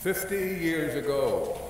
50 years ago,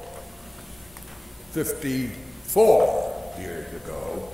54 years ago,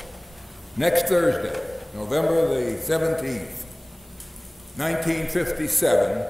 next Thursday, November the 17th, 1957,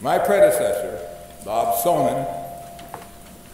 my predecessor, Bob Sonnen,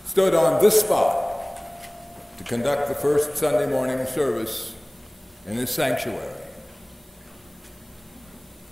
stood on this spot to conduct the first Sunday morning service in this sanctuary.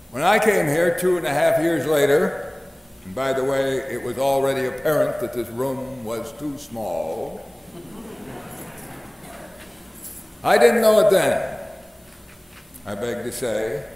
When I came here two and a half years later, and by the way, it was already apparent that this room was too small. I didn't know it then, I beg to say,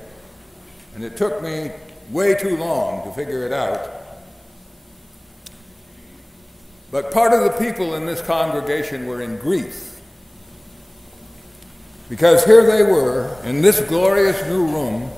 and it took me way too long to figure it out. But part of the people in this congregation were in grief. Because here they were in this glorious new room,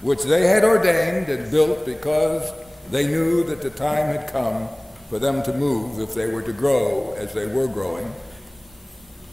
which they had ordained and built because they knew that the time had come for them to move if they were to grow as they were growing.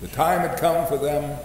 The time had come for them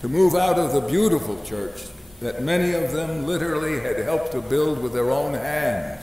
to move out of the beautiful church that many of them literally had helped to build with their own hands.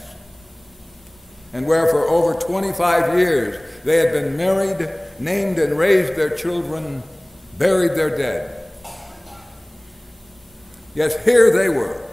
And where for over 25 years they had been married, named and raised their children, buried their dead. Yes, here they were,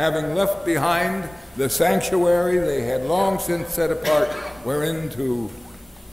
having left behind the sanctuary they had long since set apart wherein to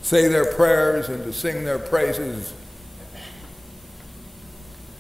say their prayers and to sing their praises,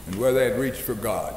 and where they had reached for God.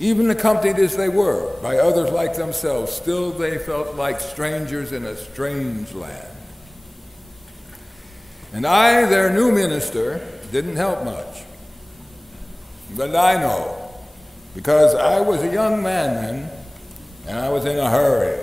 Even accompanied as they were by others like themselves, still they felt like strangers in a strange land. And I, their new minister, didn't help much. But I know because I was a young man then, and I was in a hurry.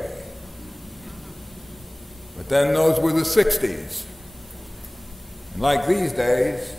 But then those were the 60s. And like these days,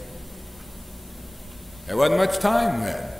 there wasn't much time then.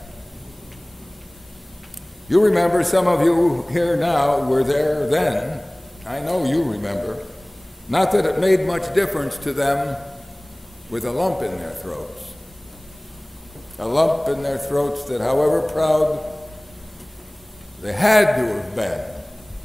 You remember, some of you here now were there then. I know you remember. Not that it made much difference to them with a lump in their throats a lump in their throats that, however proud they had to have been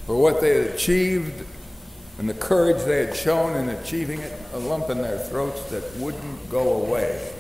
for what they had achieved and the courage they had shown in achieving it, a lump in their throats that wouldn't go away.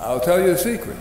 I'll tell you a secret.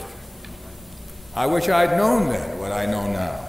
I wish I'd known then what I know now,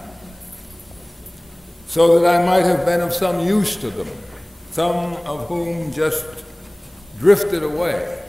so that I might have been of some use to them, some of whom just drifted away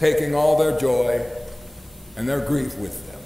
taking all their joy and their grief with them.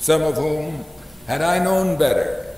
Some of whom, had I known better,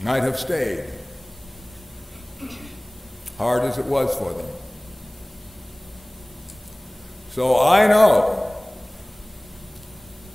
might have stayed, hard as it was for them. So I know,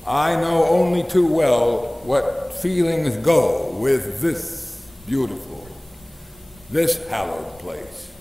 I know only too well what feelings go with this beautiful, this hallowed place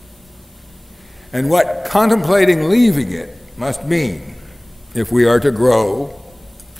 and what contemplating leaving it must mean if we are to grow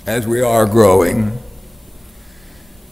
as we are growing.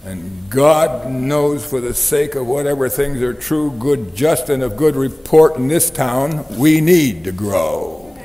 And God knows for the sake of whatever things are true, good, just, and of good report in this town, we need to grow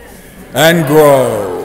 and grow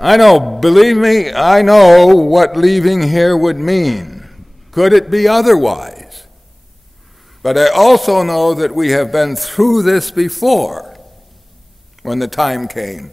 I know, believe me, I know what leaving here would mean. Could it be otherwise? But I also know that we have been through this before when the time came.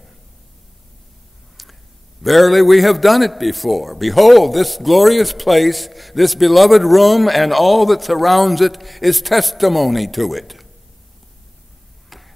Verily, we have done it before. Behold, this glorious place, this beloved room, and all that surrounds it is testimony to it.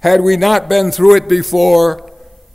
Had we not been through it before,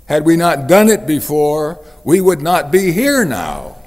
had we not done it before, we would not be here now.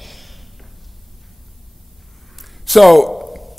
So,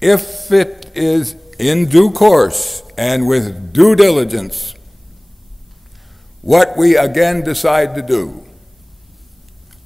if it is in due course and with due diligence, what we again decide to do,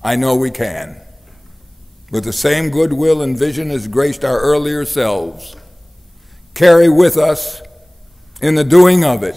I know we can. With the same goodwill and vision as graced our earlier selves, carry with us in the doing of it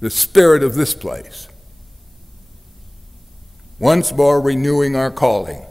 the spirit of this place once more renewing our calling,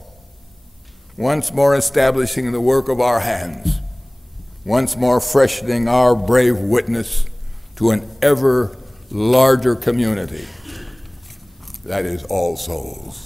once more establishing the work of our hands, once more freshening our brave witness to an ever larger community. That is all souls.